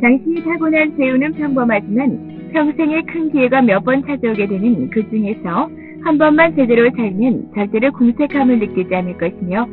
당신이 타고난 재우는 평범하지만 평생에 큰 기회가 몇 번 찾아오게 되는 그 중에서 한 번만 제대로 살면 절대로 궁색함을 느끼지 않을 것이며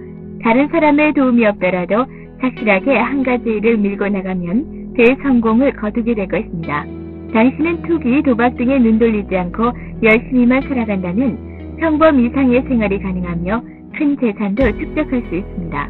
다른 사람의 도움이 없더라도 착실하게 한 가지 일을 밀고 나가면 대성공을 거두게 될 것입니다. 당신은 투기, 도박 등에 눈 돌리지 않고 열심히만 살아간다면 평범 이상의 생활이 가능하며 큰 재산도 축적할 수 있습니다.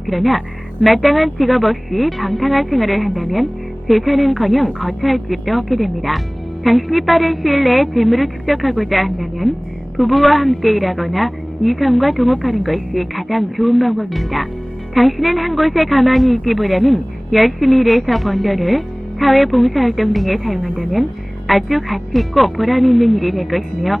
그러나 마땅한 직업 없이 방탕한 생활을 한다면 재산은커녕 거처할 집도 없게 됩니다. 당신이 빠른 시일 내에 재물을 축적하고자 한다면 부부와 함께 일하거나 이성과 동업하는 것이 가장 좋은 방법입니다. 당신은 한 곳에 가만히 있기보다는 열심히 일해서 번 돈을 사회 봉사활동 등에 사용한다면 아주 가치 있고 보람 있는 일이 될 것이며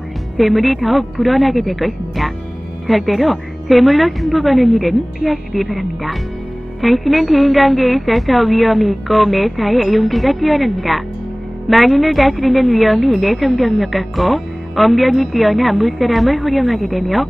재물이 더욱 불어나게 될 것입니다. 절대로 재물로 승부 거는 일은 피하시기 바랍니다. 당신은 대인관계에 있어서 위험이 있고 매사에 용기가 뛰어납니다. 만인을 다스리는 위험이 내성병력 같고 언변이 뛰어나 무사람을 호령하게 되며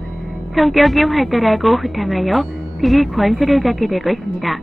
성격이 활달하고 후탕하여 비리 권세를 잡게 될 것입니다.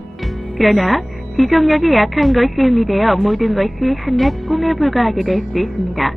그러나 지속력이 약한 것이 흠이 되어 모든 것이 한낱 꿈에 불과하게 될 수도 있습니다.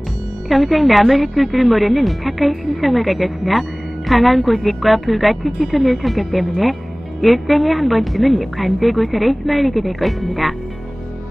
평생 남을 해칠 줄 모르는 착한 심성을 가졌으나 강한 고집과 불같이 치솟는 성격 때문에 일생에 한 번쯤은 관제구설에 휘말리게 될 것입니다.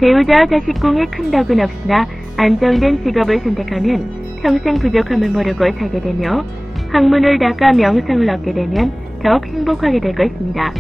배우자와 자식 공에 큰 덕은 없으나 안정된 직업을 선택하면 평생 부족함을 모르고 살게 되며 학문을 닦아 명성을 얻게 되면 더욱 행복하게 될 것입니다.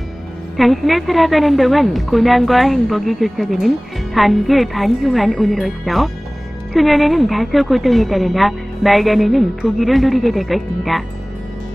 당신을 살아가는 동안 고난과 행복이 교차되는 반길 반흉한 운으로서 초년에는 다소 고통이 따르나 말년에는 부귀를 누리게 될 것입니다.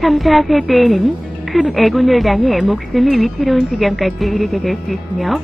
3, 4세 때에는 큰 애군을 당해 목숨이 위태로운 지경까지 이르게 될 수 있으며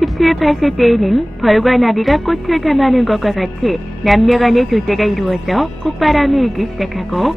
17, 8세 때에는 벌과 나비가 꽃을 탐하는 것과 같이 남녀 간의 교제가 이루어져 꽃바람이 일기 시작하고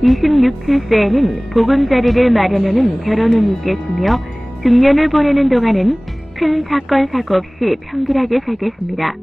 26, 7세에는 보금자리를 마련하는 결혼운이 있겠으며 중년을 보내는 동안은 큰 사건 사고 없이 평길하게 살겠습니다.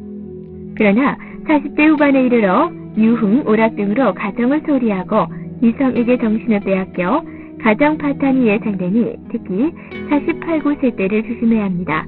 그러나 40대 후반에 이르러 유흥, 오락 등으로 가정을 소리하고 이성에게 정신을 빼앗겨 가정 파탄이 예상되니 특히 48, 9세 때를 조심해야 합니다.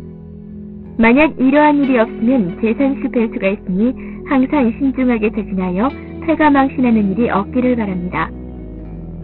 만약 이러한 일이 없으면 재산 실패할 수가 있으니 항상 신중하게 대진하여 패가망신하는 일이 없기를 바랍니다.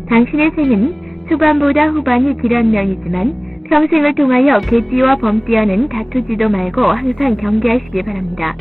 당신의 생은 초반보다 후반이 길한 면이지만 평생을 통하여 개띠와 범띠와는 다투지도 말고 항상 경계하시기 바랍니다.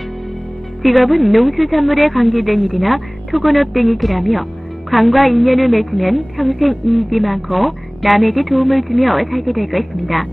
직업은 농수산물에 관계된 일이나 토건업 등이 길하며 관과 인연을 맺으면 평생 이익이 많고 남에게 도움을 주며 살게 될 것입니다.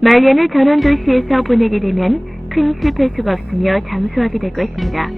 말년을 전원 도시에서 보내게 되면 큰 실패 수가 없으며 장수하게 될 것입니다.